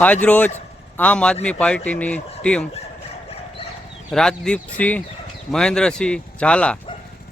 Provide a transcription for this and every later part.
આજરોજ આમ આદમી પાર્ટીની ટીમ રાજદીપસિંહ, મહેન્દ્રસિંહ ઝાલા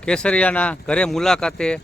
કેસરિયાના ઘરે મુલાકાતે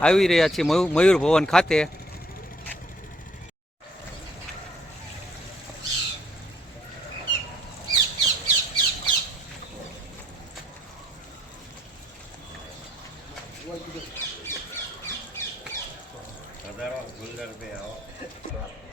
આવી રહ્યા મયુ- મયુર ભવન ખાતે.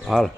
હાલ.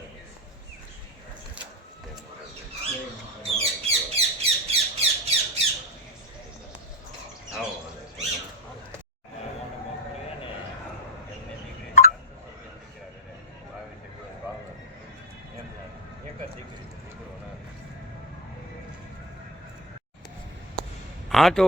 હા તો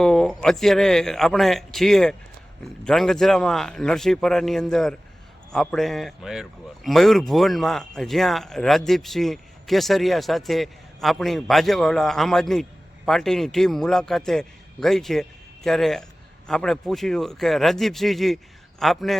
અત્યારે આપણે છીએ ધ્રાંગધ્રામાં નરસિંહપરાની અંદર. આપણે મયુર ભુવનમાં જ્યાં રાજદીપસિંહ કેસરિયા સાથે આપણી ભાજપ આમ આદમી પાર્ટીની ટીમ મુલાકાતે ગઈ છે. ત્યારે આપણે પૂછ્યું કે રાજદીપસિંહજી આપને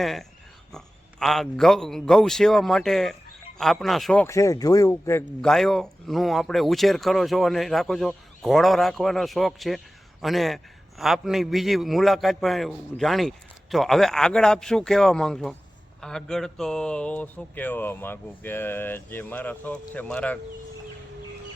આ ગૌ ગૌ સેવા માટે આપના શોખ છે જોયું કે ગાયોનું આપણે ઉછેર કરો છો અને રાખો છો. ઘોડો રાખવાનો શોખ છે અને આપની બીજી મુલાકાત પણ જાણી. તો હવે આગળ આપ શું કહેવા માંગશો? આગળ તો હું શું કહેવા માંગુ કે જે મારા શોખ છે મારા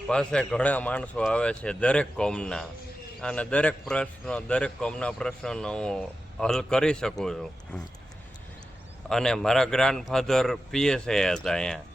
પાસે ઘણા માણસો આવે છે દરેક કોમના. અને દરેક પ્રશ્નો દરેક કોમના પ્રશ્નનો હું હલ કરી શકું છું. અને મારા ગ્રાન્ડફાધર પીએસઆઈ હતા અહીંયા.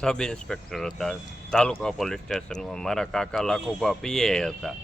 સબ ઇન્સ્પેક્ટર હતા. તાલુકા પોલીસ સ્ટેશનમાં મારા કાકા લાખુભા પીએ હતા.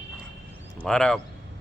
મારા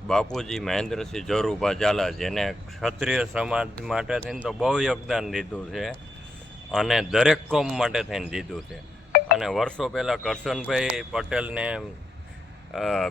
બાપુજી મહેન્દ્રસિંહ જોરુભા ઝાલા, જેને ક્ષત્રિય સમાજ માટે થઈને તો બહુ યોગદાન દીધું છે અને દરેક કોમ માટે થઈને દીધું છે. અને વર્ષો પહેલાં કરશનભાઈ પટેલને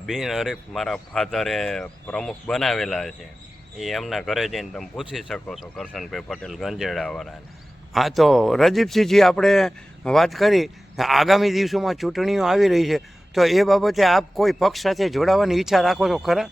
બિન હરીફ મારા ફાધરે પ્રમુખ બનાવેલા છે. એ એમના ઘરે જઈને તમે પૂછી શકો છો કરશનભાઈ પટેલ ગંજેડાવાળાને. હા, તો રજીપસિંહજી આપણે વાત કરી, આગામી દિવસોમાં ચૂંટણીઓ આવી રહી છે, તો એ બાબતે આપ કોઈ પક્ષ સાથે જોડાવાની ઈચ્છા રાખો છો ખરા?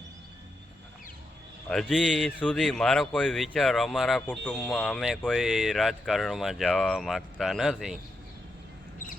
હજી સુધી મારો કોઈ વિચાર અમારા કુટુંબમાં અમે કોઈ રાજકારણમાં જવા માગતા નથી.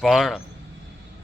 પણ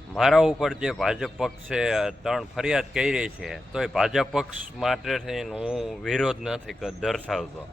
મારા ઉપર જે ભાજપ પક્ષે ત્રણ ફરિયાદ કરી છે તો એ ભાજપ પક્ષ માટે હું વિરોધ નથી દર્શાવતો.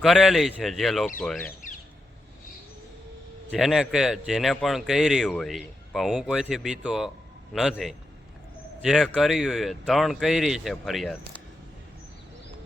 કરેલી છે જે લોકોએ. જેને કે જેને પણ કરી હોય પણ હું કોઈથી બીતો નથી. જે કર્યું હોય ત્રણ કરી છે ફરિયાદ.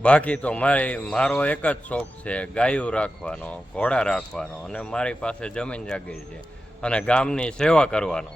બાકી તો મારી મારો એક જ શોખ છે ગાયું રાખવાનો ઘોડા રાખવાનો અને મારી પાસે જમીન જાગીર છે અને ગામની સેવા કરવાનો.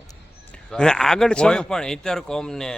અને આગળ કોઈ પણ ઇતર કોમને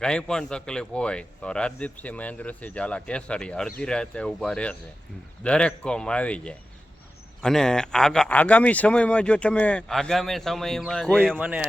કંઈ પણ તકલીફ હોય તો રાજદીપસિંહ મહેન્દ્રસિંહ ઝાલા કેસરી અડધી રાતે ઊભા રહેશે. દરેક કોમ આવી જાય. અને આગા આગામી સમયમાં જો તમે આગામી સમયમાં કોઈ- મને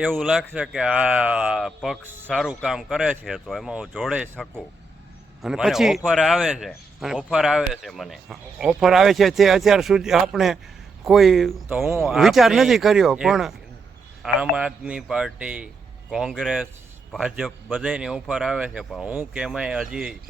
એવું લાગશે કે આ પક્ષ સારું કામ કરે છે તો એમાં હું જોડે શકું. અને પછી ઓફર આવે છે ઓફર આવે છે મને. ઓફર આવે છે તે અત્યાર સુધી આપણે કોઈ તો હું વિચાર નથી કર્યો, પણ- આમ આદમી પાર્ટી કોંગ્રેસ ભાજપ બધાને ઓફર આવે છે પણ હું કેમાંય હજી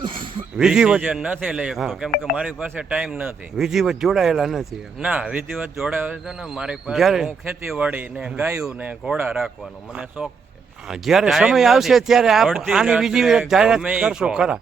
વિધિવત નથી લઈ શકતો. કેમ કે મારી પાસે ટાઈમ નથી. વિધિવત જોડાયેલા નથી. ના વિધિવત જોડાવે છે ને મારી પાસે હું ખેતીવાડી ને ગાયું ને ઘોડા રાખવાનો. મને શોખ છે. જ્યારે સમય આવશે ત્યારે આપ આની વિધિવત જાહેરાત કરશો ખરા.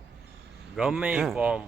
ગમે હા.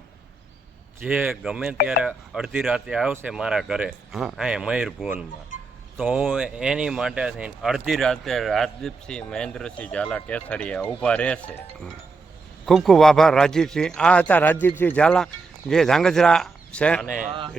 જે ગમે ત્યારે અડધી રાતે આવશે મારા ઘરે હા. મયુર મયુરભુવનમાં. તો હું એની માટે થઈને અડધી રાતે રાજદીપસિંહ મહેન્દ્રસિંહ ઝાલા કેસરિયા ઊભા રહેશે. ખૂબ ખૂબ આભાર રાજીવસિંહ આ હતા રાજદીપસિંહ ઝાલા જે ધાંગધ્રા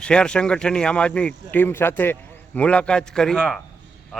શહેર સંગઠનની આમ આદમી ટીમ સાથે મુલાકાત કરી.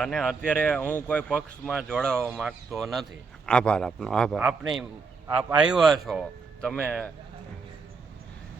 અને અત્યારે હું કોઈ પક્ષમાં જોડાવા માંગતો નથી. આભાર આપનો આભાર. આપની આપ આવ્યા છો તમે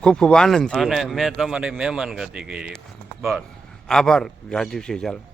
ખૂબ ખૂબ આનંદ અને મેં તમારી મહેમાન ગતિ કરી. બસ. આભાર રાજીવસિંહ ઝાલા.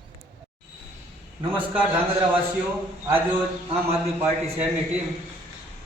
નમસ્કાર ધાંગધ્રા આજે આજરોજ આમ આદમી પાર્ટી શહેરની ટીમ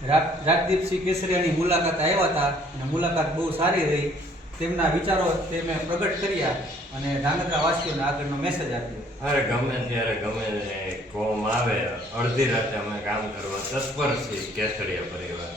રાજદીપસિંહ કેસરિયાની મુલાકાત આવ્યા હતા અને મુલાકાત બહુ સારી રહી. તેમના વિચારો તેમે પ્રગટ કર્યા અને ધાંગધ્રા વાસીઓને આગળનો મેસેજ આપ્યો. અરે ગમે ત્યારે ગમે ને કોમ આવે, અડધી રાતે અમે કામ કરવા તત્પર છીએ, કેસરિયા પરિવાર.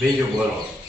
બીજું બોલો.